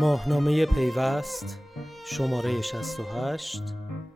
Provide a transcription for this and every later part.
ماهنامه پیوست شماره 68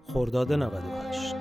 خرداد 98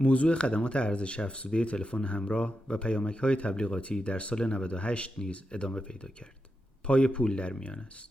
موضوع خدمات ارزش افزوده تلفن همراه و پیامک های تبلیغاتی در سال 98 نیز ادامه پیدا کرد. پای پول در میان است.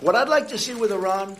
What I'd like to see with Iran,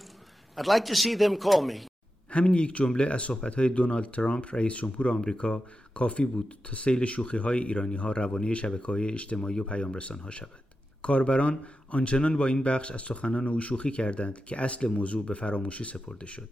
I'd like to see them call me. همین یک جمله از های دونالد ترامپ رئیس جمهور آمریکا کافی بود تا سیل شوخی های ایرانی ها روانه شبکه های اجتماعی و پیام رسان ها شود. کاربران آنچنان با این بخش از سخنان او شوخی کردند که اصل موضوع به فراموشی سپرده شد.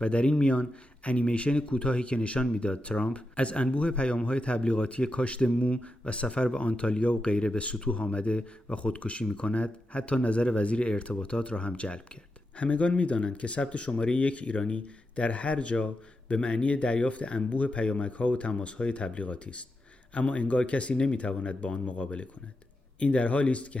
و در این میان انیمیشن کوتاهی که نشان می‌داد ترامپ از انبوه پیامهای تبلیغاتی کاشت مو و سفر به آنتالیا و غیره به سطوح آمده و خودکشی می کند حتی نظر وزیر ارتباطات را هم جلب کرد همگان می‌دانند که ثبت شماره یک ایرانی در هر جا به معنی دریافت انبوه پیامک ها و تماس های تبلیغاتی است. اما انگار کسی نمی‌تواند با آن مقابله کند. این در حالی است که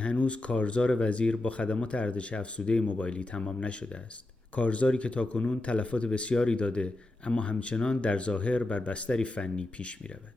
هنوز کارزار وزیر با خدمات ارزش افزوده موبایلی تمام نشده است. کارزاری که تاکنون تلفات بسیاری داده اما همچنان در ظاهر بر بستری فنی پیش می رود.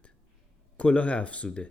کلاه افزوده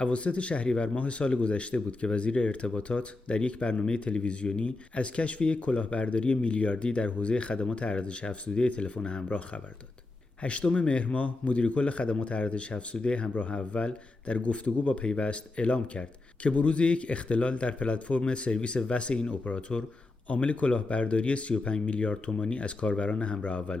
اواسط شهریور ماه سال گذشته بود که وزیر ارتباطات در یک برنامه تلویزیونی از کشف یک کلاهبرداری میلیاردی در حوزه خدمات ارزش افزوده تلفن همراه خبر داد. هشتم مهر ماه مدیر کل خدمات ارزش افزوده همراه اول در گفتگو با پیوست اعلام کرد که بروز یک اختلال در پلتفرم سرویس وس این اپراتور عامل کلاهبرداری 35 میلیارد تومانی از کاربران همراه اول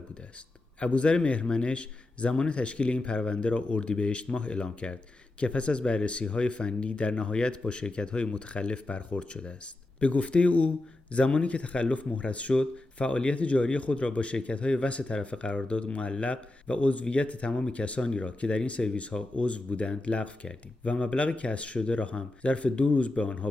بوده است. ابوذر مهرمنش زمان تشکیل این پرونده را اردیبهشت ماه اعلام کرد که پس از بررسی های فنی در نهایت با شرکت های متخلف برخورد شده است. به گفته او زمانی که تخلف محرز شد فعالیت جاری خود را با شرکت های وس طرف قرارداد معلق و عضویت تمام کسانی را که در این سرویس ها عضو بودند لغو کردیم و مبلغ کسب شده را هم ظرف دو روز به آنها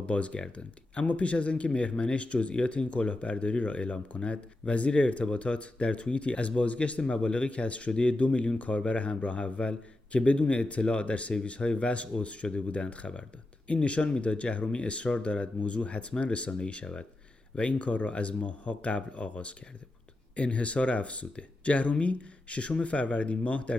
بازگرداندیم اما پیش از اینکه مهرمنش جزئیات این کلاهبرداری را اعلام کند وزیر ارتباطات در توییتی از بازگشت مبالغ کسب شده دو میلیون کاربر همراه اول که بدون اطلاع در سرویس های وس عضو شده بودند خبر داد. این نشان می‌داد جهرومی اصرار دارد موضوع حتما رسانه‌ای شود و این کار را از ماهها قبل آغاز کرده بود. انحصار افسوده جهرومی ششم فروردین ماه در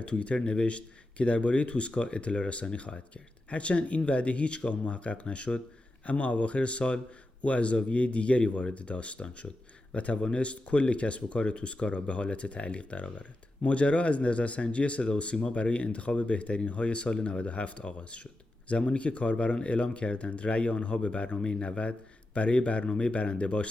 توییتر نوشت که درباره توسکا اطلاع رسانی خواهد کرد. هرچند این وعده هیچگاه محقق نشد اما اواخر سال او از زاویه دیگری وارد داستان شد و توانست کل کسب و کار توسکا را به حالت تعلیق درآورد. ماجرا از نظرسنجی صدا و سیما برای انتخاب بهترین های سال 97 آغاز شد. زمانی که کاربران اعلام کردند رأی آنها به برنامه 90 برای برنامه برنده باش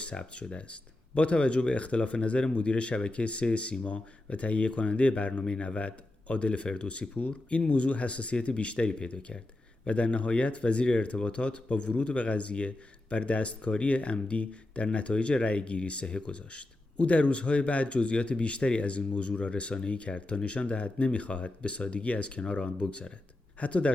ثبت شده است. با توجه به اختلاف نظر مدیر شبکه سه سیما و تهیه کننده برنامه 90 عادل فردوسی پور این موضوع حساسیت بیشتری پیدا کرد و در نهایت وزیر ارتباطات با ورود به قضیه بر دستکاری عمدی در نتایج رأیگیری سهه گذاشت. او در روزهای بعد جزئیات بیشتری از این موضوع را رسانه‌ای کرد تا نشان دهد نمی‌خواهد به سادگی از کنار آن بگذرد. حتی در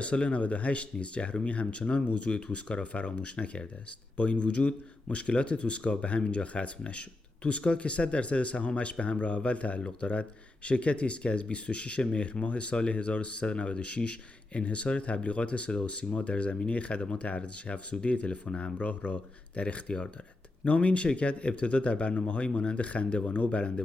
سال 98 نیز جهرومی همچنان موضوع توسکا را فراموش نکرده است. با این وجود مشکلات توسکا به همینجا ختم نشد. توسکا که 100 درصد سهامش به همراه اول تعلق دارد شرکتی است که از 26 مهر ماه سال 1396 انحصار تبلیغات صدا و سیما در زمینه خدمات ارزش افزوده تلفن همراه را در اختیار دارد. نام این شرکت ابتدا در برنامه های مانند خندوانه و برنده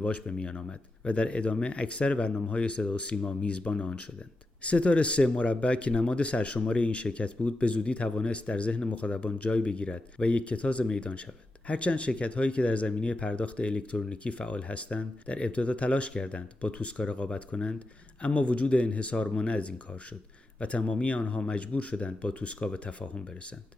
باش به میان آمد و در ادامه اکثر برنامه های صدا و سیما میزبان آن شدند. ستاره سه مربع که نماد سرشمار این شرکت بود به زودی توانست در ذهن مخاطبان جای بگیرد و یک کتاز میدان شود. هرچند شرکت هایی که در زمینه پرداخت الکترونیکی فعال هستند در ابتدا تلاش کردند با توسکا رقابت کنند اما وجود انحصار مانع از این کار شد. و تمامی آنها مجبور شدند با توسکا به تفاهم برسند.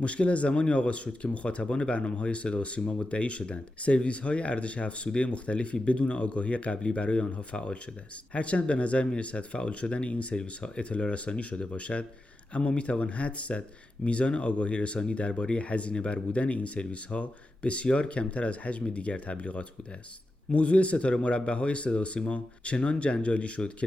مشکل از زمانی آغاز شد که مخاطبان برنامه های صدا سیما مدعی شدند. سرویس های ارزش افزوده مختلفی بدون آگاهی قبلی برای آنها فعال شده است. هرچند به نظر می رسد فعال شدن این سرویس ها اطلاع رسانی شده باشد اما می توان حد زد. میزان آگاهی رسانی درباره هزینه بر بودن این سرویس ها بسیار کمتر از حجم دیگر تبلیغات بوده است. موضوع ستاره مربع های صدا سیما چنان جنجالی شد که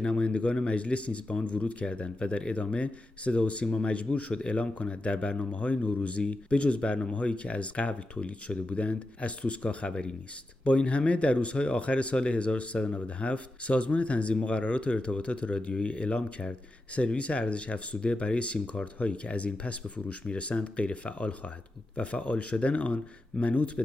نمایندگان مجلس نیز به آن ورود کردند و در ادامه صدا و سیما مجبور شد اعلام کند در برنامه های نوروزی به جز برنامه هایی که از قبل تولید شده بودند از توسکا خبری نیست. با این همه در روزهای آخر سال 1397 سازمان تنظیم مقررات و ارتباطات رادیویی اعلام کرد سرویس ارزش افزوده برای سیم هایی که از این پس به فروش می‌رسند غیر فعال خواهد بود و فعال شدن آن منوط به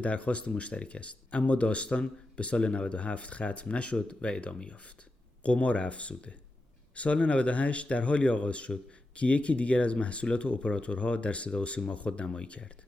درخواست مشترک است. اما داستان به سال 97 ختم نشد و ادامه یافت قمار افزوده سال 98 در حالی آغاز شد که یکی دیگر از محصولات اپراتورها در صدا و سیما خود نمایی کرد.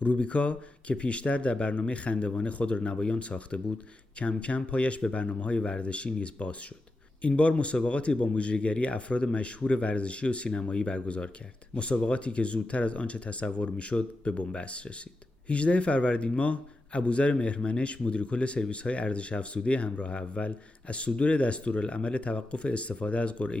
روبیکا که پیشتر در برنامه خندوانه خود را نمایان ساخته بود کم کم پایش به برنامه های ورزشی نیز باز شد. این بار مسابقاتی با مجریگری افراد مشهور ورزشی و سینمایی برگزار کرد. مسابقاتی که زودتر از آنچه تصور می‌شد به بنبست رسید. 18 فروردین ماه ابوذر مهرمنش مدیر کل سرویس های ارزش افزوده همراه اول از صدور دستورالعمل توقف استفاده از قرعه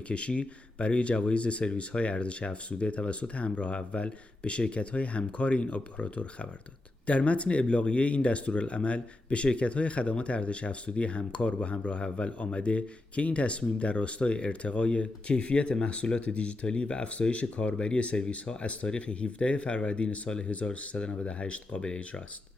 کشی برای جوایز سرویس های ارزش افزوده توسط همراه اول به شرکت های همکار این اپراتور خبر داد. در متن ابلاغیه این دستورالعمل به شرکت های خدمات ارزش افزوده همکار با همراه اول آمده که این تصمیم در راستای ارتقای کیفیت محصولات دیجیتالی و افزایش کاربری سرویس ها از تاریخ 17 فروردین سال 1398 قابل اجراست.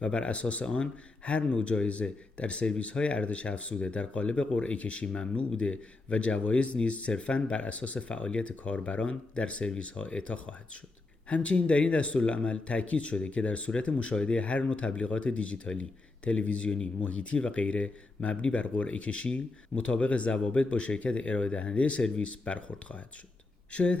و بر اساس آن هر نوع جایزه در سرویس های ارزش افزوده در قالب قرعه کشی ممنوع بوده و جوایز نیز صرفاً بر اساس فعالیت کاربران در سرویس ها اعطا خواهد شد. همچنین در این دستورالعمل تاکید شده که در صورت مشاهده هر نوع تبلیغات دیجیتالی، تلویزیونی، محیطی و غیره مبنی بر قرعه کشی مطابق ضوابط با شرکت ارائه دهنده سرویس برخورد خواهد شد. شاید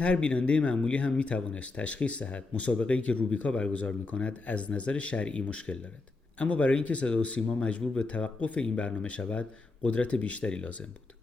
هر بیننده معمولی هم می توانست تشخیص دهد مسابقه که روبیکا برگزار می کند از نظر شرعی مشکل دارد. اما برای اینکه صدا و سیما مجبور به توقف این برنامه شود قدرت بیشتری لازم بود.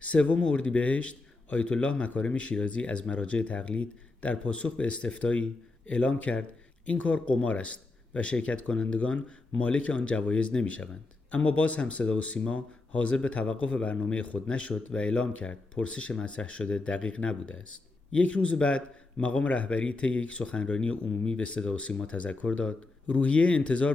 سوم اردیبهشت آیت الله مکارم شیرازی از مراجع تقلید در پاسخ به استفتایی اعلام کرد این کار قمار است و شرکت کنندگان مالک آن جوایز نمی شوند. اما باز هم صدا و سیما حاضر به توقف برنامه خود نشد و اعلام کرد پرسش مطرح شده دقیق نبوده است. یک روز بعد مقام رهبری طی یک سخنرانی عمومی به صدا و سیما تذکر داد. روحیه انتظار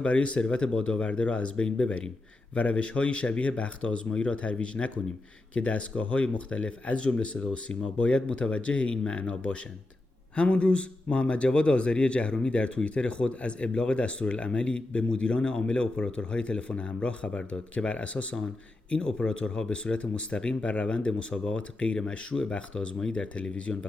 برای ثروت بادآورده را از بین ببریم و روش های شبیه بخت آزمایی را ترویج نکنیم که دستگاه های مختلف از جمله صدا و سیما باید متوجه این معنا باشند. همون روز محمد جواد آذری جهرومی در توییتر خود از ابلاغ دستورالعملی به مدیران عامل اپراتورهای تلفن همراه خبر داد که بر اساس آن این اپراتورها به صورت مستقیم بر روند مسابقات غیر مشروع بخت آزمایی در تلویزیون و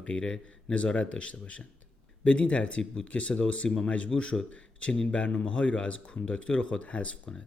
غیره نظارت داشته باشند. بدین ترتیب بود که صدا و سیما مجبور شد چنین برنامه را از کنداکتور خود حذف کند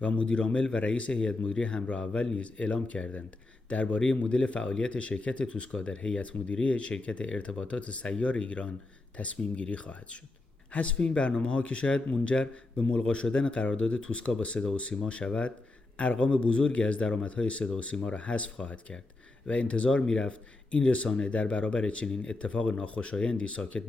و مدیرعامل و رئیس هیئت مدیره همراه اول نیز اعلام کردند درباره مدل فعالیت شرکت توسکا در هیئت مدیره شرکت ارتباطات سیار ایران تصمیم گیری خواهد شد. حذف این برنامه ها که شاید منجر به ملغا شدن قرارداد توسکا با صدا و سیما شود ارقام بزرگی از درآمدهای صدا و سیما را حذف خواهد کرد و انتظار می‌رفت این رسانه در برابر چنین اتفاق ناخوشایندی ساکت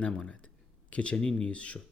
نماند که چنین نیز شد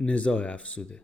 نزاع افسوده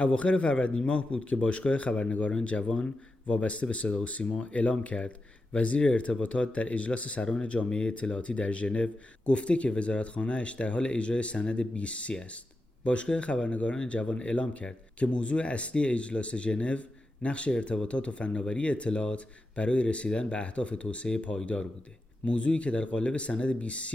اواخر فروردین ماه بود که باشگاه خبرنگاران جوان وابسته به صدا و سیما اعلام کرد وزیر ارتباطات در اجلاس سران جامعه اطلاعاتی در ژنو گفته که وزارتخانهاش در حال اجرای سند 20 است. باشگاه خبرنگاران جوان اعلام کرد که موضوع اصلی اجلاس ژنو نقش ارتباطات و فناوری اطلاعات برای رسیدن به اهداف توسعه پایدار بوده. موضوعی که در قالب سند 20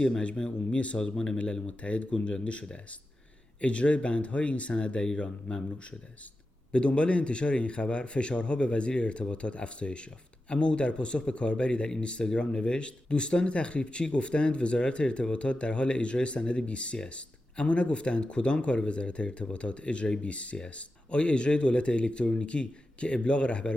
مجمع عمومی سازمان ملل متحد گنجانده شده است. اجرای بندهای این سند در ایران ممنوع شده است. به دنبال انتشار این خبر فشارها به وزیر ارتباطات افزایش یافت. اما او در پاسخ به کاربری در اینستاگرام نوشت دوستان تخریبچی گفتند وزارت ارتباطات در حال اجرای سند 20 است. اما نگفتند کدام کار وزارت ارتباطات اجرای 20 است. آیا اجرای دولت الکترونیکی که ابلاغ رهبر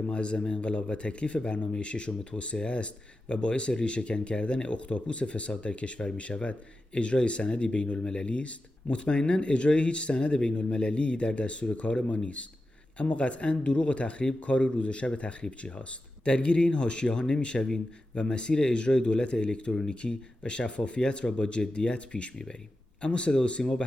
معظم انقلاب و تکلیف برنامه ششم توسعه است و باعث ریشهکن کردن اختاپوس فساد در کشور می شود اجرای سندی بین المللی است؟ مطمئنا اجرای هیچ سند بین المللی در دستور کار ما نیست. اما قطعا دروغ و تخریب کار روز و شب تخریبچی هاست؟ درگیر این حاشیه ها نمی‌شویم و مسیر اجرای دولت الکترونیکی و شفافیت را با جدیت پیش می‌بریم. اما صدا و سیما به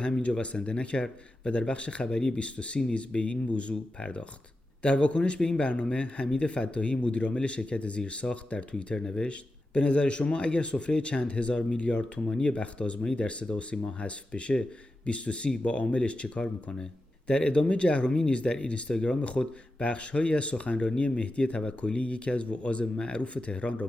همینجا بسنده نکرد و در بخش خبری 23 نیز به این موضوع پرداخت. در واکنش به این برنامه حمید فتاحی مدیرعامل شرکت زیرساخت در توییتر نوشت به نظر شما اگر سفره چند هزار میلیارد تومانی بخت آزمایی در صدا و سیما حذف بشه 23 با عاملش چه کار می‌کنه؟ در ادامه جهرومی نیز در اینستاگرام خود بخشهایی از سخنرانی مهدی توکلی یکی از وعاظ معروف تهران را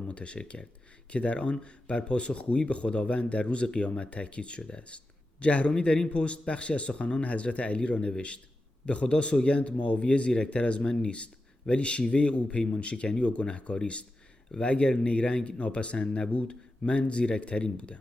منتشر کرد که در آن بر پاسخگویی به خداوند در روز قیامت تاکید شده است. جهرومی در این پست بخشی از سخنان حضرت علی را نوشت. به خدا سوگند معاویه زیرکتر از من نیست ولی شیوه او پیمان شکنی و گناهکاری است و اگر نیرنگ ناپسند نبود من زیرکترین بودم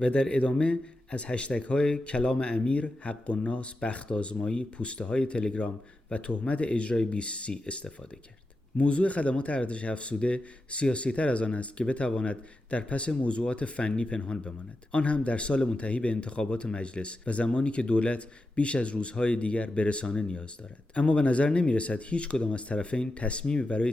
و در ادامه از هشتگ های کلام امیر، حق و ناس، بخت آزمایی، پوسته های تلگرام و تهمت اجرای 20 استفاده کرد. موضوع خدمات ارزش افزوده سیاسیتر از آن است که بتواند در پس موضوعات فنی پنهان بماند. آن هم در سال منتهی به انتخابات مجلس و زمانی که دولت بیش از روزهای دیگر به رسانه نیاز دارد. اما به نظر نمی رسد هیچ کدام از طرفین تصمیمی برای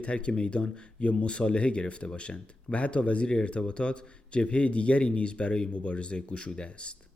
ترک میدان یا مصالحه گرفته باشند و حتی وزیر ارتباطات جبهه دیگری نیز برای مبارزه گشوده است.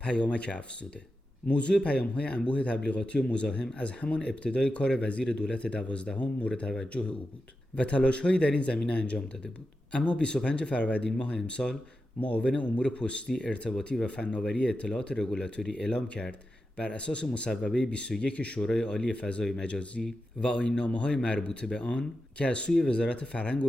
پیامک افزوده موضوع پیام های انبوه تبلیغاتی و مزاحم از همان ابتدای کار وزیر دولت دوازدهم مورد توجه او بود و تلاش هایی در این زمینه انجام داده بود. اما 25 فروردین ماه امسال معاون امور پستی ارتباطی و فناوری اطلاعات رگولاتوری اعلام کرد بر اساس مصوبه 21 شورای عالی فضای مجازی و آیین‌نامه های مربوط به آن که از سوی وزارت فرهنگ و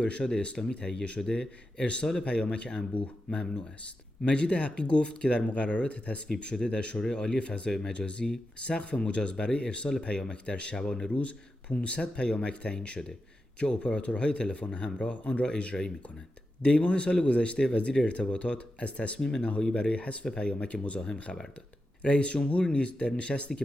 ارشاد اسلامی تهیه شده ارسال پیامک انبوه ممنوع است. مجید حقی گفت که در مقررات تصویب شده در شورای عالی فضای مجازی سقف مجاز برای ارسال پیامک در شبان روز 500 پیامک تعیین شده که اپراتورهای تلفن همراه آن را اجرایی می کنند. دیماه سال گذشته وزیر ارتباطات از تصمیم نهایی برای حذف پیامک مزاحم خبر داد. رئیس جمهور نیز در نشستی که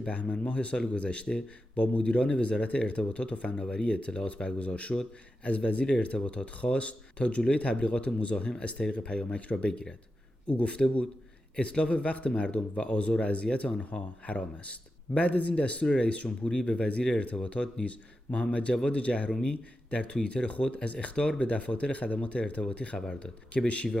بهمن ماه سال گذشته با مدیران وزارت ارتباطات و فناوری اطلاعات برگزار شد از وزیر ارتباطات خواست تا جلوی تبلیغات مزاحم از طریق پیامک را بگیرد او گفته بود اطلاف وقت مردم و آزار و اذیت آنها حرام است بعد از این دستور رئیس جمهوری به وزیر ارتباطات نیز محمد جواد جهرومی در توییتر خود از اختار به دفاتر خدمات ارتباطی خبر داد که به شیوه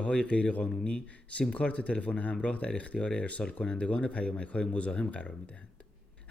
های غیرقانونی سیمکارت تلفن همراه در اختیار ارسال کنندگان پیامک های مزاحم قرار می‌دهند.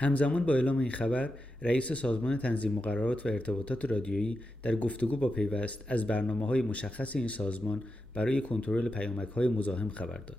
همزمان با اعلام این خبر رئیس سازمان تنظیم مقررات و ارتباطات رادیویی در گفتگو با پیوست از برنامه های مشخص این سازمان برای کنترل پیامک های مزاحم خبر داد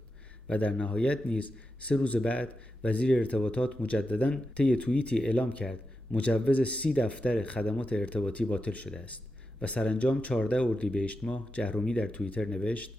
و در نهایت نیز سه روز بعد وزیر ارتباطات مجددا طی توییتی اعلام کرد مجوز سی دفتر خدمات ارتباطی باطل شده است و سرانجام 14 اردیبهشت ماه جهرومی در توییتر نوشت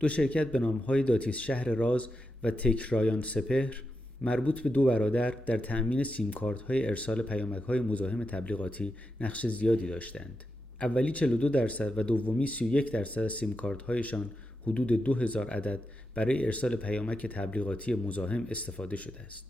دو شرکت به نامهای داتیس شهر راز و تکرایان سپهر مربوط به دو برادر در تأمین سیمکارت های ارسال پیامک های مزاحم تبلیغاتی نقش زیادی داشتند. اولی 42 درصد و دومی 31 درصد از سیمکارت هایشان حدود 2000 عدد برای ارسال پیامک تبلیغاتی مزاحم استفاده شده است.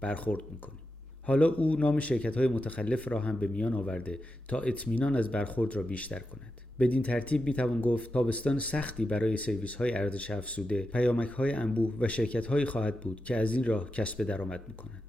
برخورد می‌کنیم. حالا او نام شرکت های متخلف را هم به میان آورده تا اطمینان از برخورد را بیشتر کند. بدین ترتیب می توان گفت تابستان سختی برای سرویس های ارزش افزوده، پیامک های انبوه و شرکت هایی خواهد بود که از این راه کسب درآمد می کنند.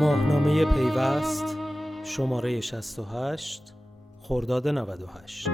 ماهنامه پیوست شماره 68 خرداد 98